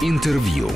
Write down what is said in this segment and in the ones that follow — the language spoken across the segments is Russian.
Интервью.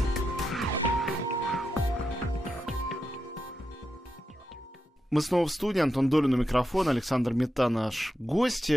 Мы снова в студии, Антон Долин у микрофона, Александр Мета наш гость.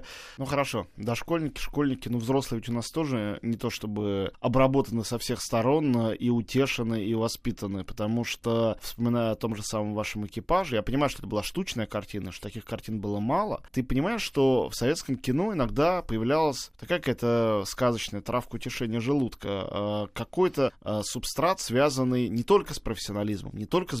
Ну хорошо, дошкольники, школьники, ну взрослые ведь у нас тоже не то чтобы обработаны со всех сторон и утешены, и воспитаны, потому что, вспоминая о том же самом вашем экипаже, я понимаю, что это была штучная картина, что таких картин было мало. Ты понимаешь, что в советском кино иногда появлялась такая какая-то сказочная травка утешения желудка, а, какой-то а, субстрат, связанный не только с профессионализмом, не только с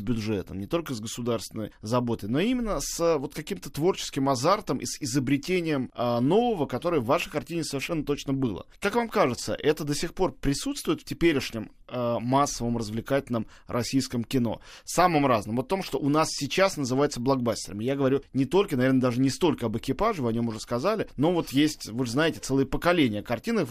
бюджетом, не только с государственной заботой, работы, но именно с э, вот каким-то творческим азартом и с изобретением а, нового, которое в вашей картине совершенно точно было. Как вам кажется, это до сих пор присутствует в теперешнем а, массовом развлекательном российском кино? Самым разным. Вот том, что у нас сейчас называется блокбастерами. Я говорю не только, наверное, даже не столько об экипаже, вы о нем уже сказали, но вот есть, вы же знаете, целое поколение картинок,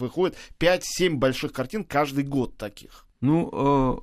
выходит 5-7 больших картин каждый год таких. Ну,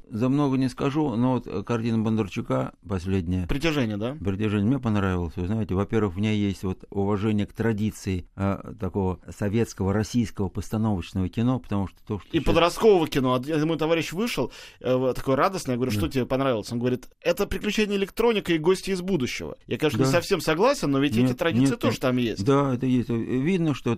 э, за много не скажу, но вот картина Бондарчука последняя. Притяжение, да? Притяжение мне понравилось. Вы знаете, во-первых, в ней есть вот уважение к традиции э, такого советского, российского постановочного кино, потому что то, что... И сейчас... подросткового кино. А мой товарищ вышел, э, такой радостный, я говорю, что да. тебе понравилось? Он говорит, это приключение электроника и гости из будущего. Я, конечно, да. не совсем согласен, но ведь нет, эти традиции нет, тоже нет. там есть. Да, это есть. Видно, что,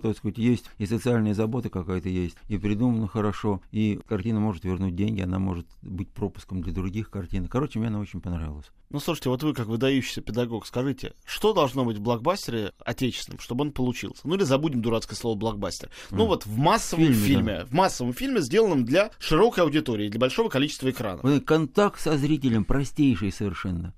так сказать, есть и социальная забота какая-то есть, и придумано хорошо, и картина может вернуть деньги деньги, она может быть пропуском для других картин. Короче, мне она очень понравилась. Ну, слушайте, вот вы как выдающийся педагог, скажите, что должно быть в блокбастере отечественном, чтобы он получился? Ну, или забудем дурацкое слово блокбастер. Mm. Ну, вот в массовом фильме, фильме, да. в массовом фильме, сделанном для широкой аудитории, для большого количества экранов. Контакт со зрителем простейший совершенно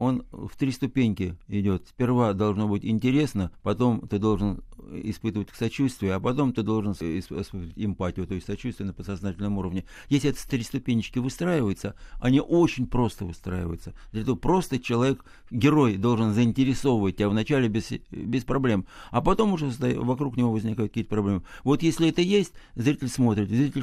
он в три ступеньки идет. Сперва должно быть интересно, потом ты должен испытывать сочувствие, а потом ты должен испытывать эмпатию, то есть сочувствие на подсознательном уровне. Если эти три ступенечки выстраиваются, они очень просто выстраиваются. Для этого просто человек, герой должен заинтересовывать тебя вначале без, без проблем, а потом уже вокруг него возникают какие-то проблемы. Вот если это есть, зритель смотрит, зритель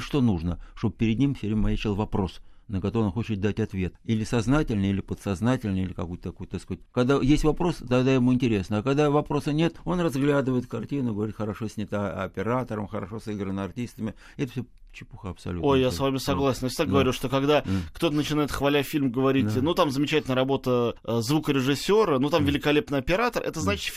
что нужно, чтобы перед ним все время маячил вопрос – на который он хочет дать ответ. Или сознательный, или подсознательный, или какой-то такой, так сказать. Когда есть вопрос, тогда ему интересно. А когда вопроса нет, он разглядывает картину, говорит, хорошо снята оператором, хорошо сыграно артистами. Это все чепуха абсолютно. Ой, я с вами согласен. Я всегда да. говорю, что когда да. кто-то начинает, хваля фильм, говорить, да. ну там замечательная работа э, звукорежиссера, ну там да. великолепный оператор, это значит, да.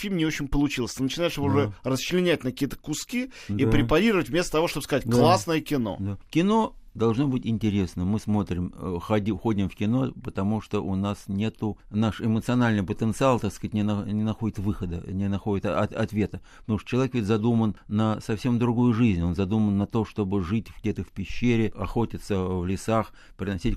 фильм не очень получился. Ты начинаешь его да. уже расчленять на какие-то куски да. и препарировать вместо того, чтобы сказать, классное да. кино. Да. Кино должно быть интересно. Мы смотрим, э, ходим, ходим в кино, потому что у нас нету, наш эмоциональный потенциал, так сказать, не, на, не находит выхода, не находит от, ответа. Потому что человек ведь задуман на совсем другую жизнь. Он задуман на то, чтобы жить где-то в пещере, охотиться в лесах, приносить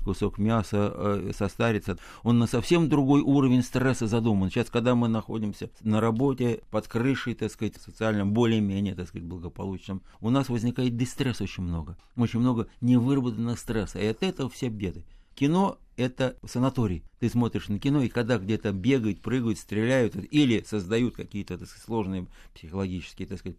кусок мяса, э, состариться. Он на совсем другой уровень стресса задуман. Сейчас, когда мы находимся на работе, под крышей, так сказать, социальном, более-менее, так сказать, благополучном, у нас возникает дистресс очень много. Очень много не выработанного стресса. И от этого все беды. Кино – это санаторий. Ты смотришь на кино, и когда где-то бегают, прыгают, стреляют или создают какие-то так сказать, сложные психологические так сказать,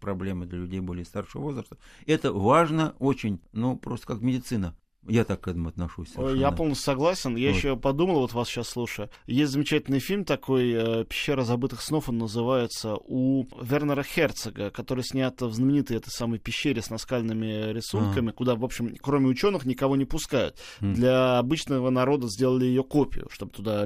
проблемы для людей более старшего возраста, это важно очень, ну, просто как медицина. Я так к этому отношусь. Совершенно. Я полностью согласен. Я вот. еще подумал, вот вас сейчас слушаю. Есть замечательный фильм такой э, «Пещера забытых снов», он называется, у Вернера Херцога, который снят в знаменитой этой самой пещере с наскальными рисунками, а. куда, в общем, кроме ученых никого не пускают. Mm. Для обычного народа сделали ее копию, чтобы туда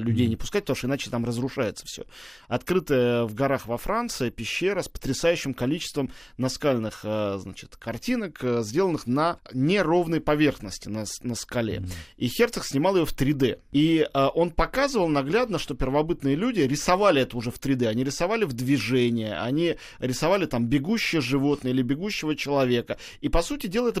людей mm. не пускать, потому что иначе там разрушается все. Открытая в горах во Франции пещера с потрясающим количеством наскальных, э, значит, картинок, э, сделанных на неровной поверхности, на на скале. Mm-hmm. И Херцог снимал ее в 3D. И а, он показывал наглядно, что первобытные люди рисовали это уже в 3D. Они рисовали в движение, они рисовали там бегущее животное или бегущего человека. И, по сути дела, это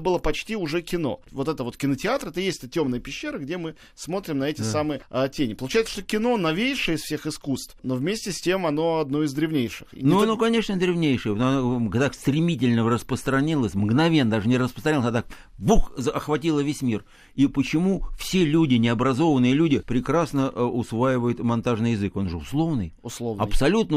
было почти уже кино. Вот это вот кинотеатр, это и есть темная пещера, где мы смотрим на эти yeah. самые а, тени. Получается, что кино новейшее из всех искусств, но вместе с тем оно одно из древнейших. ну, так... ну, конечно, древнейшее. Но так стремительно распространилось, мгновенно, даже не распространилось, а так бух, охватило весь мир. И почему все люди, необразованные люди, прекрасно э, усваивают монтажный язык? Он же условный. Условный. Абсолютно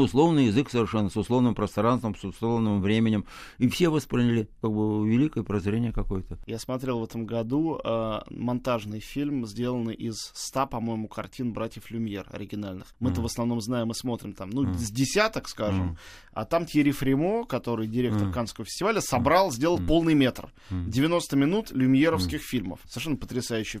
условный язык совершенно, с условным пространством, с условным временем. И все восприняли как бы великое прозрение какое-то. Я смотрел в этом году э, монтажный фильм, сделанный из ста, по-моему, картин братьев Люмьер оригинальных. Мы-то mm. в основном знаем и смотрим там, ну, mm. с десяток, скажем. Mm. А там Тьерри Фримо, который директор mm. Каннского фестиваля, собрал, сделал mm. полный метр. Mm. 90 минут люмьеровских mm. фильмов. Совершенно потрясающее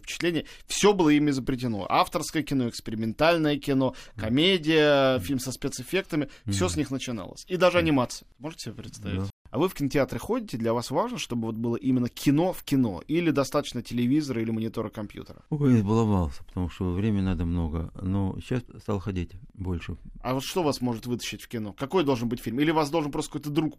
впечатление. Все было ими изобретено. Авторское кино, экспериментальное кино, комедия, фильм со спецэффектами. Все с них начиналось. И даже анимация. Можете себе представить? Да. А вы в кинотеатры ходите? Для вас важно, чтобы вот было именно кино в кино? Или достаточно телевизора или монитора компьютера? Ой, баловался, потому что времени надо много. Но сейчас стал ходить больше. А вот что вас может вытащить в кино? Какой должен быть фильм? Или вас должен просто какой-то друг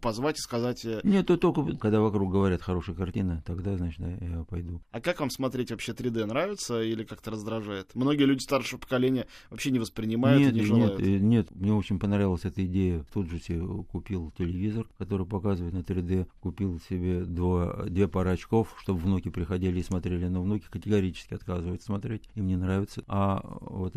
позвать и сказать... Э, Нет, то только когда вокруг говорят хорошая картина, тогда, значит, я пойду. А как вам смотреть вообще 3D? Нравится или как-то раздражает? Многие люди старшего поколения вообще не воспринимают нет, и не желают. Нет, нет, мне очень понравилась эта идея. Тут же себе купил телевизор, который показывает на 3D, купил себе два, две пары очков, чтобы внуки приходили и смотрели, но внуки категорически отказывают смотреть, им не нравится. А вот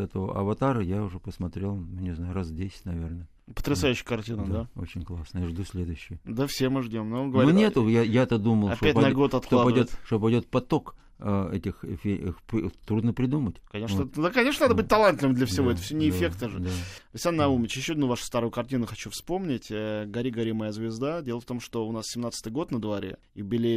этого аватара я уже посмотрел, ну, не знаю, раз 10, наверное. Потрясающая картина, да, да? Очень классно. Я жду следующий. Да, все мы ждем. Ну, говорит, ну нету, я, я-то думал, опять что, на пойдет, год что, пойдет, что пойдет поток а, этих эффектов трудно придумать. Конечно, вот. да, конечно, надо быть талантливым для всего. Да, это все не да, эффекты же. Да. Александр Наумович, еще одну вашу старую картину хочу вспомнить. Э, «Гори, гори, моя звезда». Дело в том, что у нас 17-й год на дворе, юбилей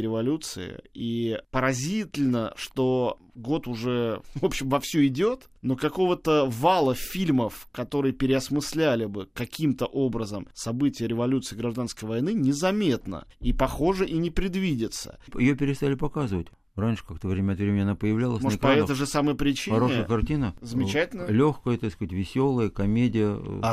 революции. И поразительно, что год уже, в общем, вовсю идет, но какого-то вала фильмов, которые переосмысляли бы каким-то образом события революции гражданской войны, незаметно. И, похоже, и не предвидится. Ее перестали показывать. Раньше как-то время от времени она появлялась. Может, по этой же самой причине? Хорошая картина. Замечательно. Легкая, так сказать, веселая комедия. А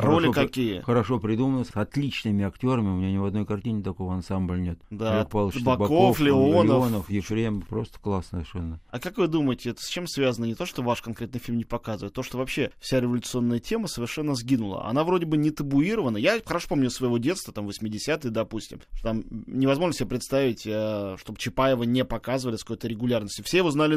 роли какие? Хорошо придумана, с отличными актерами. У меня ни в одной картине такого ансамбля нет. Да. Олег Павлович Табаков, Леонов. Леонов, Ефрем. Просто классно совершенно. А как вы думаете, это с чем связано? Не то, что ваш конкретный фильм не показывает, то, что вообще вся революционная тема совершенно сгинула. Она вроде бы не табуирована. Я хорошо помню своего детства, там, 80-е, допустим, что там невозможно себе представить, э, чтобы Чапаева не показывали с какой-то регулярностью. Все его знали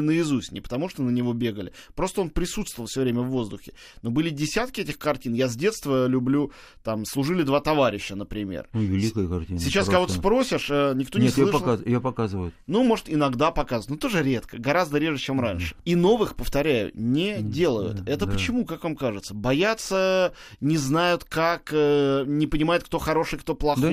наизусть, не потому что на него бегали, просто он присутствовал все время в воздухе. Но были десятки этих картин. Я с детства люблю, там, «Служили два товарища», например. Ну, великая картина. Сейчас просто... кого-то спросишь, э, никто Нет, не слышал. Ее, показ... ее показывают. Ну, может, иногда показывают, но тоже редко, гораздо реже, чем раньше. И новых, повторяю, не делают. Это да. почему, как вам кажется? Боятся, не знают как, э, не понимают, кто хороший, кто плохой? Да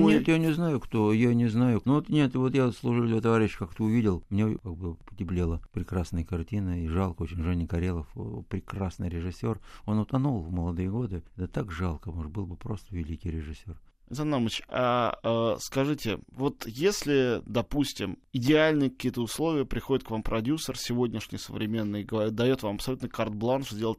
нет, я не знаю, кто, я не знаю. Ну, вот нет, вот я «Служили два товарища» как-то увидел, мне как бы потеплела прекрасная картина, и жалко очень Женя Карелов, прекрасный режиссер. Он утонул в молодые годы. Да так жалко, может, был бы просто великий режиссер. Занамыч, а, а скажите, вот если, допустим, идеальные какие-то условия, приходит к вам продюсер сегодняшний современный, и дает вам абсолютно карт-бланш сделать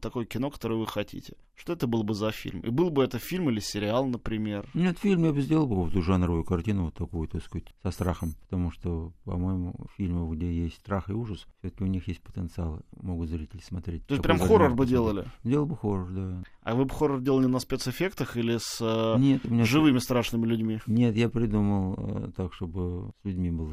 такое кино, которое вы хотите, что это был бы за фильм? И был бы это фильм или сериал, например? Нет, фильм я бы сделал бы вот эту жанровую картину, вот такую, так сказать, со страхом, потому что, по-моему, фильмы, где есть страх и ужас, все-таки у них есть потенциал, могут зрители смотреть. То есть прям хоррор бы делали? Делал бы хоррор, да. А вы бы хоррор делали на спецэффектах или с э, Нет, живыми страшными людьми? Нет, я придумал э, так, чтобы с людьми было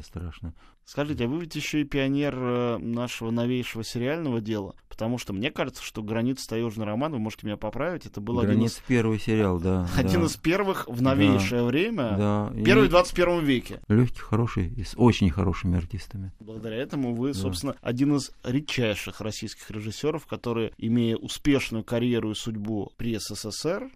страшно. Скажите, а вы ведь еще и пионер э, нашего новейшего сериального дела, потому что мне кажется, что «Граница таежный роман», вы можете меня поправить, это был один из... первый сериал, да. Один да. из первых в новейшее да, время, да. первый в 21 веке. Легкий, хороший, и с очень хорошими артистами. Благодаря этому вы, собственно, да. один из редчайших российских режиссеров, которые, имея успешную карьеру и судьбу при СССР,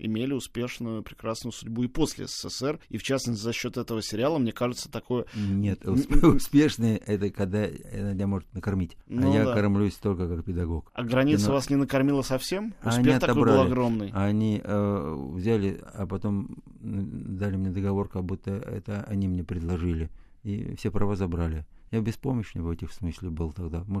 имели успешную, прекрасную судьбу и после СССР. И, в частности, за счет этого сериала, мне кажется, такое... Нет, успешные — это когда меня может накормить. А ну, а я да. кормлюсь только как педагог. А граница Но... вас не накормила совсем? Успех Они такой отобрали. был огромный. Они э, взяли, а потом дали мне договор, как будто это они мне предложили. И все права забрали. Я беспомощный в этих смысле был тогда. Мы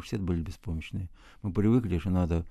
все были беспомощные. Мы привыкли, что надо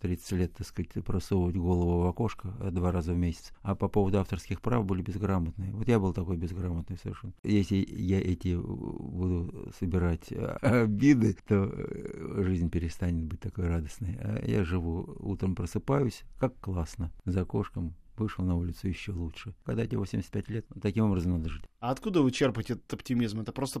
30 лет, так сказать, просовывать голову в окошко э, два раза в месяц. А по поводу авторских прав были безграмотные. Вот я был такой безграмотный совершенно. Если я эти буду собирать э, обиды, то э, жизнь перестанет быть такой радостной. А я живу, утром просыпаюсь, как классно, за окошком вышел на улицу еще лучше. Когда тебе 85 лет, таким образом надо жить. А откуда вы черпаете этот оптимизм? Это просто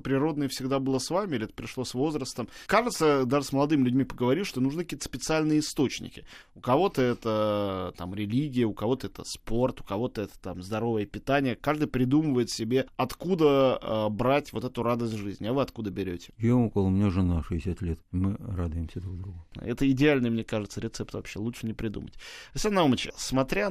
природное всегда было с вами или это пришло с возрастом? Кажется, даже с молодыми людьми поговоришь, что нужны какие-то специальные источники. У кого-то это там религия, у кого-то это спорт, у кого-то это там здоровое питание. Каждый придумывает себе, откуда э, брать вот эту радость жизни. А вы откуда берете? Я около, у меня жена 60 лет. Мы радуемся друг другу. Это идеальный, мне кажется, рецепт вообще. Лучше не придумать. Александр Наумович, смотря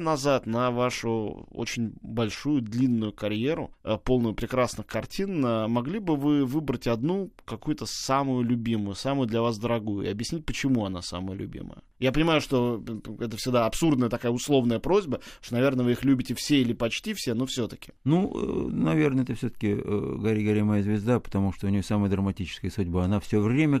назад на вашу очень большую, длинную карьеру, э, полную полную прекрасных картин. Могли бы вы выбрать одну, какую-то самую любимую, самую для вас дорогую, и объяснить, почему она самая любимая? Я понимаю, что это всегда абсурдная такая условная просьба, что, наверное, вы их любите все или почти все, но все-таки. Ну, э, наверное, это все-таки «Гори, гори, моя звезда», потому что у нее самая драматическая судьба. Она все время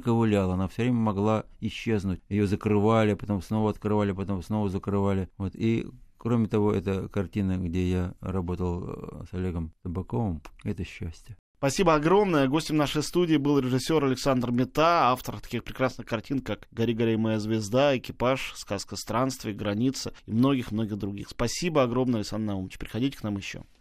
ковыляла, она все время могла исчезнуть. Ее закрывали, потом снова открывали, потом снова закрывали. Вот. И Кроме того, это картина, где я работал э, с Олегом Табаковым. Это счастье. Спасибо огромное. Гостем нашей студии был режиссер Александр Мета, автор таких прекрасных картин, как «Гори, гори, моя звезда», «Экипаж», «Сказка странствий», «Граница» и многих-многих других. Спасибо огромное, Александр Наумович. Приходите к нам еще.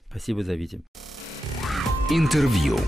Спасибо, зовите. Интервью.